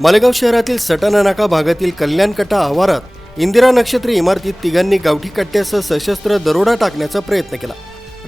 मालेगाव शहरातील सटाणा नाका भागातील कल्याणकटा आवारात इंदिरा नक्षत्री इमारतीत तिघांनी गावठी कट्ट्यासह सशस्त्र दरोडा टाकण्याचा प्रयत्न केला.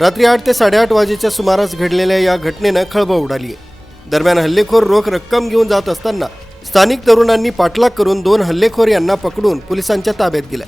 रात्री आठ ते साडेआठ वाजेच्या सुमारास घडलेल्या या घटनेनं खळबळ उडाली आहे. दरम्यान हल्लेखोर रोख रक्कम घेऊन जात असताना स्थानिक तरुणांनी पाठलाग करून दोन हल्लेखोर यांना पकडून पोलिसांच्या ताब्यात दिलं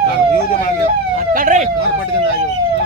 हात काढ रे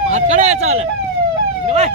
हात काढ याचा आला इकडे बाय.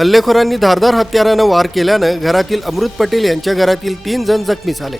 हल्लेखोरांनी धारदार हत्यारानं वार केल्यानं घरातील अमृत पटेल यांच्या घरातील तीन जण जखमी झाले.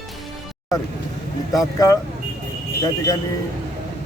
तात्काळ त्या ठिकाणी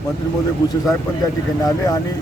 मंत्री मोदी भुसे साहेब पण त्या ठिकाणी आले आणि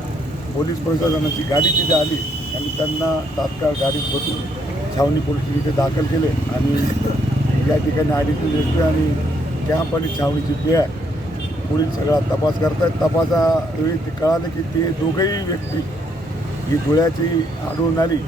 पोलीस प्रशासनाची गाडी तिथे आली आणि त्यांना तात्काळ गाडीत बसून छावणी पोलीस इथे दाखल केले आणि या ठिकाणी आडीची एस आणि कॅम्प आणि छावणीची पी आहे पोलीस सगळा तपास करतायत. तपासा वेळी ते कळालं की ते दोघंही व्यक्ती ही धुळ्याची आढळून आली.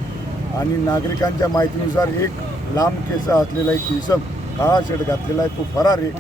आणि नागरिकांच्या माहितीनुसार एक लांब केस असलेला एक इसम काळा शेड घातलेला आहे. तो फरार आहे.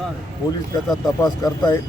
पोलीस त्याचा तपास करतायत.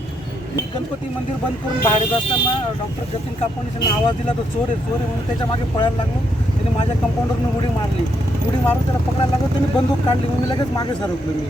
गणपती मंदिर बंद करून बाहेर येत असताना डॉक्टर जतीन कापणी त्यांना आवाज दिला तो चोर आहे चोर आहे म्हणून त्याच्यामागे पळायला लागलो. त्याने माझ्या कंपाऊंडरनं उडी मारली. उडी मारून त्याला पकडायला लागलो. त्याने बंदूक काढली. मग मी लगेच मागे सरकलो मी.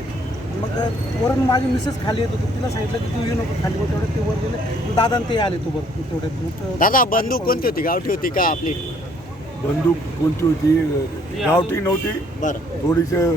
मग वरून माझी मिसेस खाली येत होती. तिला सांगितलं की तू येऊ नको खाली. मग तेवढ्यात ते वर गेले. दादा ते आले तू वर तेवढ्यात दादा बंदूक कोणती होती? गावठी होती का आपली? बंदूक कोणती होती. गावठी नव्हती. बरं. थोडीसं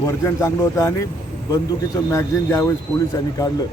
वर्जन चांगलं होतं आणि बंदुकीचं मॅगझिन ज्यावेळेस पोलिसांनी काढलं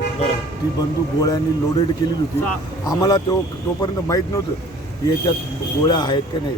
ती बंदूक गोळ्यांनी लोडेड केलेली होती. आम्हाला तो तोपर्यंत माहीत नव्हतं की याच्यात गोळ्या आहेत का नाही.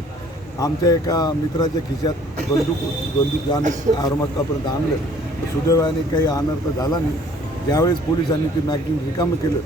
आमच्या एका मित्राच्या खिशात बंदूक बंदूक आम्ही आरमातापर्यंत आणलं. सुदैवाने काही अनर्थ झाला नाही. ज्यावेळेस पोलिसांनी ती मॅगझिन रिकामं केलं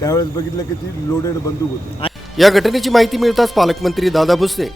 त्यावेळेस बघितलं की ती लोडेड बंदूक होती. या घटनेची माहिती मिळताच पालकमंत्री दादा भुसे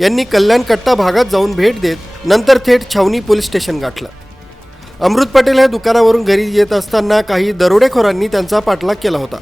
यांनी कल्याणकट्टा भागात जाऊन भेट देत नंतर थेट छावणी पोलीस स्टेशन गाठलं. अमृत पटेल हे दुकानावरून घरी येत असताना काही दरोडेखोरांनी त्यांचा पाठलाग केला होता.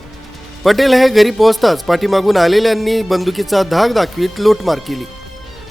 पटेल हे घरी पोहोचताच पाठीमागून आलेल्यांनी बंदुकीचा धाक दाखवीत लूटमार केली.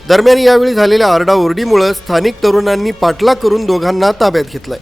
दरम्यान यावेळी झालेल्या आरडाओरडीमुळं स्थानिक तरुणांनी पाठलाग करून दोघांना ताब्यात घेतलंय.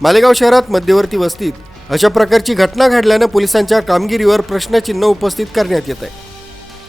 मालेगाव शहरात मध्यवर्ती वस्तीत अशा प्रकारची घटना घडल्यानं पोलिसांच्या कामगिरीवर प्रश्नचिन्ह उपस्थित करण्यात येत आहे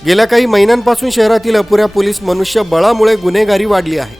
गेल्या काही महिन्यांपासून शहरातील अपुऱ्या पोलीस मनुष्यबळामुळे गुन्हेगारी वाढली आहे.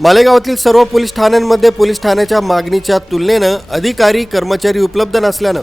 मालेगावातील सर्व पोलीस ठाण्यांमध्ये पोलीस ठाण्याच्या मागणीच्या तुलनेनं अधिकारी कर्मचारी उपलब्ध नसल्यानं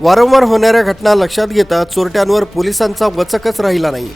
वारंवार होणाऱ्या घटना लक्षात घेता चोरट्यांवर पोलिसांचा वचकच राहिला नाही.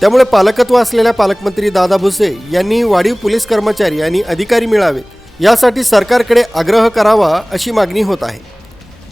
त्यामुळे पालकत्व असलेल्या पालकमंत्री दादा भुसे यांनी वाढीव पोलीस कर्मचारी आणि अधिकारी मिळावेत यासाठी सरकारकडे आग्रह करावा अशी मागणी होत आहे.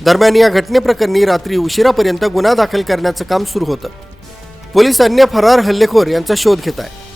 दरम्यान या घटनेप्रकरणी रात्री उशिरापर्यंत गुन्हा दाखल करण्याचं काम सुरू होतं. पोलीस अन्य फरार हल्लेखोर यांचा शोध घेत आहे